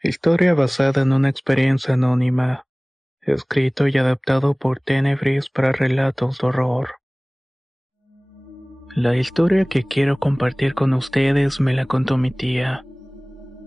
Historia basada en una experiencia anónima. Escrito y adaptado por Tenebris para relatos de horror. La historia que quiero compartir con ustedes me la contó mi tía.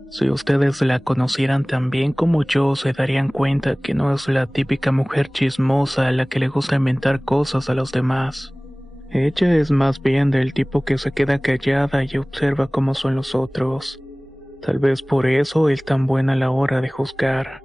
Si ustedes la conocieran tan bien como yo, se darían cuenta que no es la típica mujer chismosa a la que le gusta inventar cosas a los demás. Ella es más bien del tipo que se queda callada y observa cómo son los otros. Tal vez por eso es tan buena la hora de juzgar.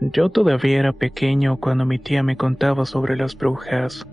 Yo todavía era pequeño cuando mi tía me contaba sobre las brujas.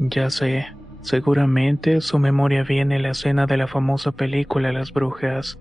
Ya sé, seguramente su memoria viene la escena de la famosa película Las Brujas,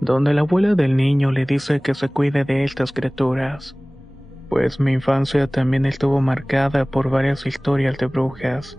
donde la abuela del niño le dice que se cuide de estas criaturas. Pues mi infancia también estuvo marcada por varias historias de brujas,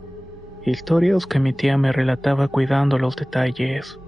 historias que mi tía me relataba cuidando los detalles.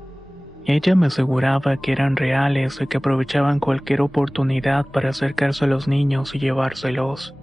Ella me aseguraba que eran reales y que aprovechaban cualquier oportunidad para acercarse a los niños y llevárselos.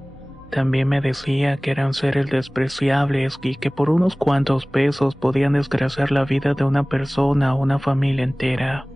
También me decía que eran seres despreciables y que por unos cuantos pesos podían desgraciar la vida de una persona o una familia entera.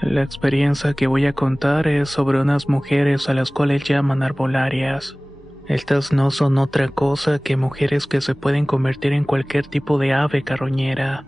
La experiencia que voy a contar es sobre unas mujeres a las cuales llaman arbolarias. Estas no son otra cosa que mujeres que se pueden convertir en cualquier tipo de ave carroñera.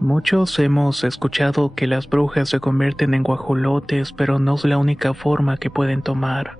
Muchos hemos escuchado que las brujas se convierten en guajolotes, pero no es la única forma que pueden tomar.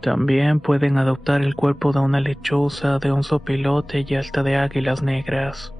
También pueden adoptar el cuerpo de una lechuza, de un sopilote y hasta de águilas negras.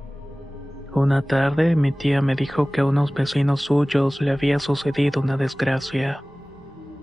Una tarde mi tía me dijo que a unos vecinos suyos le había sucedido una desgracia.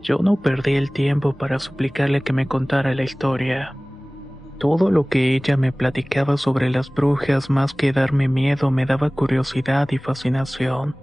Yo no perdí el tiempo para suplicarle que me contara la historia. Todo lo que ella me platicaba sobre las brujas más que darme miedo me daba curiosidad y fascinación.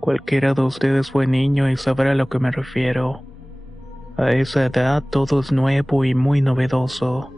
Cualquiera de ustedes fue niño y sabrá a lo que me refiero. A esa edad todo es nuevo y muy novedoso.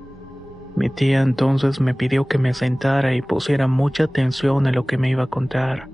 Mi tía entonces me pidió que me sentara y pusiera mucha atención a lo que me iba a contar.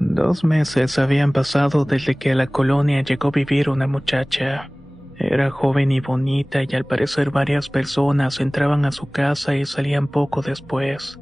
Dos meses habían pasado desde que a la colonia llegó a vivir una muchacha. Era joven y bonita y al parecer varias personas entraban a su casa y salían poco después.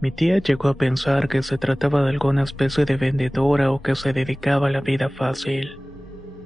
Mi tía llegó a pensar que se trataba de alguna especie de vendedora o que se dedicaba a la vida fácil.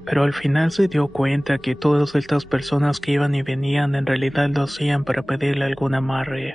Pero al final se dio cuenta que todas estas personas que iban y venían en realidad lo hacían para pedirle algún amarre.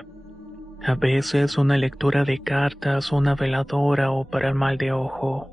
A veces una lectura de cartas, una veladora o para el mal de ojo.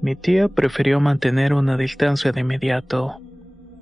Mi tía prefirió mantener una distancia de inmediato.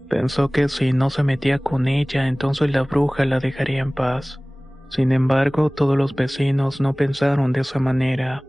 Pensó que si no se metía con ella, entonces la bruja la dejaría en paz. Sin embargo, todos los vecinos no pensaron de esa manera.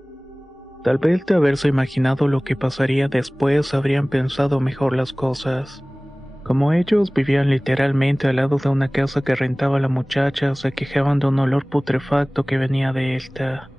Tal vez de haberse imaginado lo que pasaría después habrían pensado mejor las cosas. Como ellos vivían literalmente al lado de una casa que rentaba la muchacha, se quejaban de un olor putrefacto que venía de esta.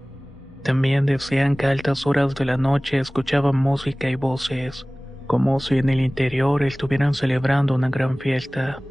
También decían que a altas horas de la noche escuchaban música y voces como si en el interior estuvieran celebrando una gran fiesta.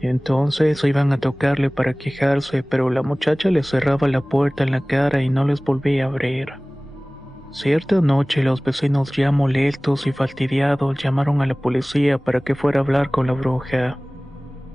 Entonces iban a tocarle para quejarse, pero la muchacha les cerraba la puerta en la cara y no les volvía a abrir. Cierta noche los vecinos ya molestos y fastidiados llamaron a la policía para que fuera a hablar con la bruja.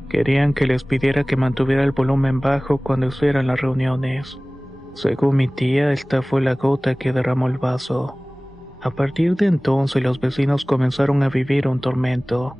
Querían que les pidiera que mantuviera el volumen bajo cuando hicieran las reuniones. Según mi tía, esta fue la gota que derramó el vaso. A partir de entonces los vecinos comenzaron a vivir un tormento.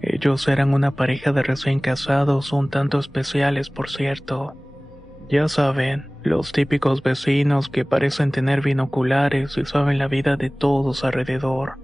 Ellos eran una pareja de recién casados un tanto especiales, por cierto. Ya saben, los típicos vecinos que parecen tener binoculares y saben la vida de todos alrededor.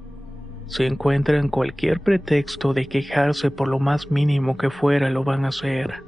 Si encuentran cualquier pretexto de quejarse por lo más mínimo que fuera, lo van a hacer.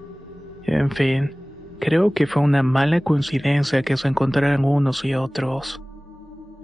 En fin, creo que fue una mala coincidencia que se encontraran unos y otros.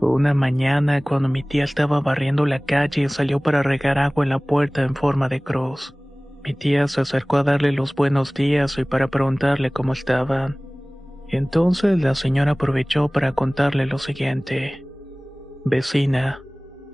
Una mañana, cuando mi tía estaba barriendo la calle, salió para regar agua en la puerta en forma de cruz. Mi tía se acercó a darle los buenos días y para preguntarle cómo estaban. Entonces la señora aprovechó para contarle lo siguiente. Vecina,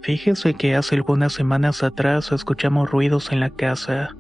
fíjese que hace algunas semanas atrás escuchamos ruidos en la casa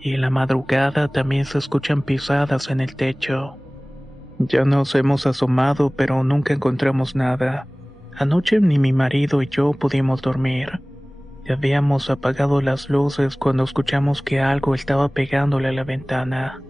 y en la madrugada también se escuchan pisadas en el techo. Ya nos hemos asomado pero nunca encontramos nada. Anoche ni mi marido y yo pudimos dormir. Habíamos apagado las luces cuando escuchamos que algo estaba pegándole a la ventana.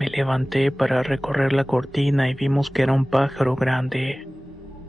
Me levanté para recorrer la cortina y vimos que era un pájaro grande.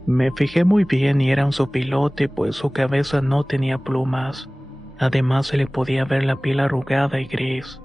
Me fijé muy bien y era un sopilote pues su cabeza no tenía plumas. Además se le podía ver la piel arrugada y gris.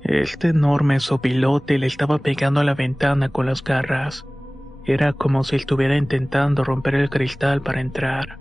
Este enorme sopilote le estaba pegando a la ventana con las garras. Era como si estuviera intentando romper el cristal para entrar.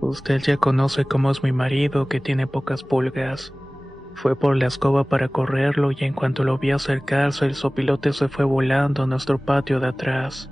Usted ya conoce cómo es mi marido que tiene pocas pulgas. Fue por la escoba para correrlo y en cuanto lo vi acercarse el sopilote se fue volando a nuestro patio de atrás.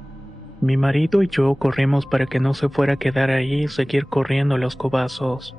Mi marido y yo corrimos para que no se fuera a quedar ahí y seguir corriendo los cobazos.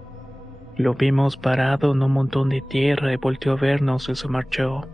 Lo vimos parado en un montón de tierra y volteó a vernos y se marchó.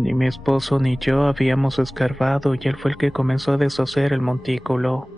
Ni mi esposo ni yo habíamos escarbado y él fue el que comenzó a deshacer el montículo.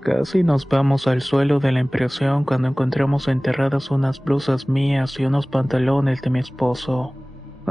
Casi nos vamos al suelo de la impresión cuando encontramos enterradas unas blusas mías y unos pantalones de mi esposo.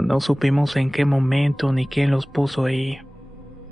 No supimos en qué momento ni quién los puso ahí,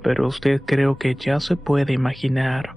pero usted creo que ya se puede imaginar.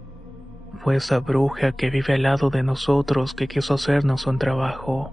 Fue esa bruja que vive al lado de nosotros que quiso hacernos un trabajo.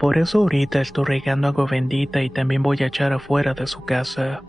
Por eso ahorita estoy regando agua bendita y también voy a echar afuera de su casa.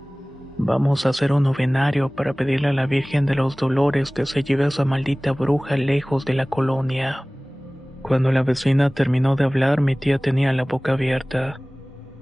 Vamos a hacer un novenario para pedirle a la Virgen de los Dolores que se lleve a esa maldita bruja lejos de la colonia. Cuando la vecina terminó de hablar, mi tía tenía la boca abierta.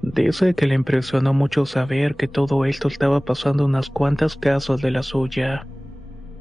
Dice que le impresionó mucho saber que todo esto estaba pasando unas cuantas casas de la suya.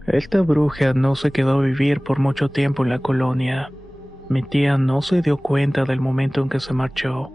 Esta bruja no se quedó a vivir por mucho tiempo en la colonia. Mi tía no se dio cuenta del momento en que se marchó,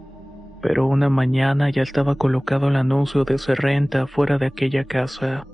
pero una mañana ya estaba colocado el anuncio de ser renta fuera de aquella casa.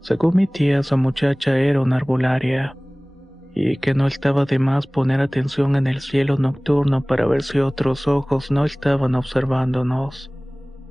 Según mi tía, esa muchacha era una arbolaria, y que no estaba de más poner atención en el cielo nocturno para ver si otros ojos no estaban observándonos.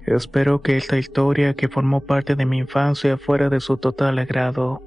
Espero que esta historia que formó parte de mi infancia fuera de su total agrado.